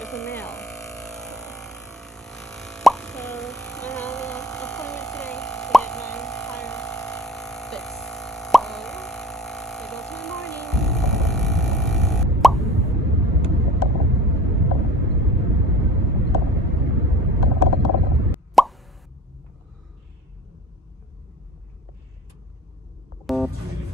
It's a male.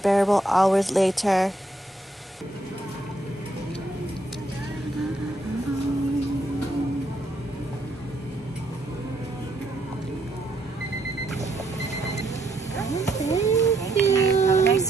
Unbearable hours later.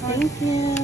Thank you.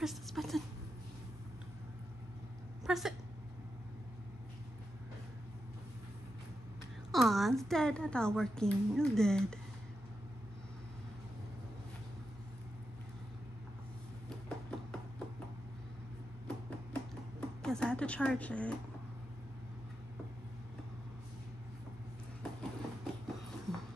Press this button. Press it. Aw, it's dead. That's not working. It's dead. Guess I have to charge it.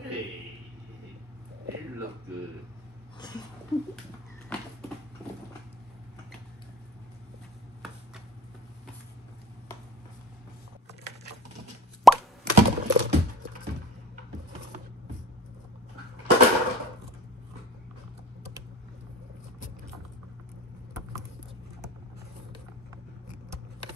Hey, you look good.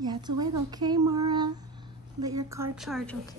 You have to wait, okay, Mara? Let your car charge, okay?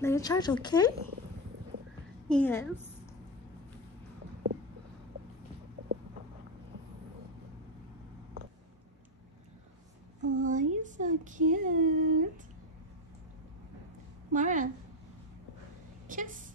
Let it charge, okay? Yes. Oh, you're so cute. Mara, kiss.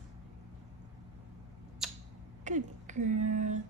Good girl.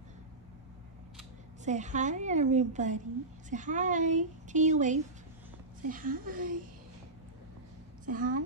Say hi, everybody. Say hi. Can you wave? Say hi. Say hi.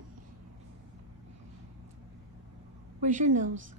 Where's your nose?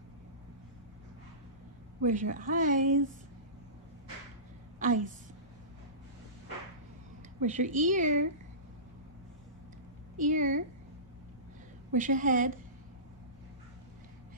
Where's your eyes? Eyes. Where's your ear? Ear. Where's your head?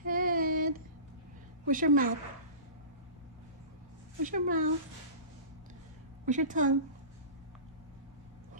Head. Where's your mouth? Where's your mouth? Where's your tongue?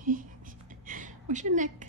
Where's your neck?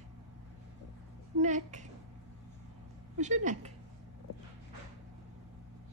Neck. Where's your neck?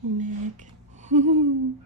Neck. Can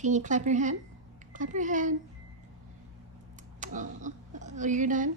you clap your hand? Clap your hand. Oh, oh you're done?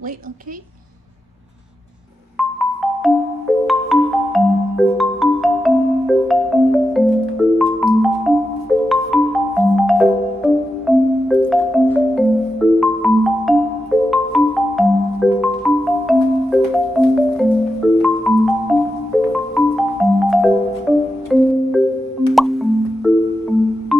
Wait, okay?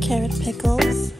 Carrot pickles,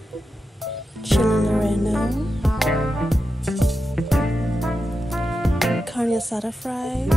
carne asada fries,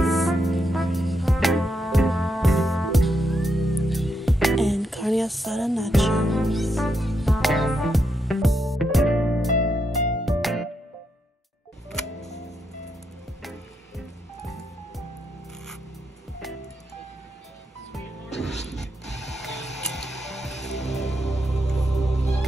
and carne asada nachos.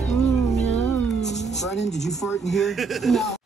Mm, yum. Brennan, did you fart in here? no.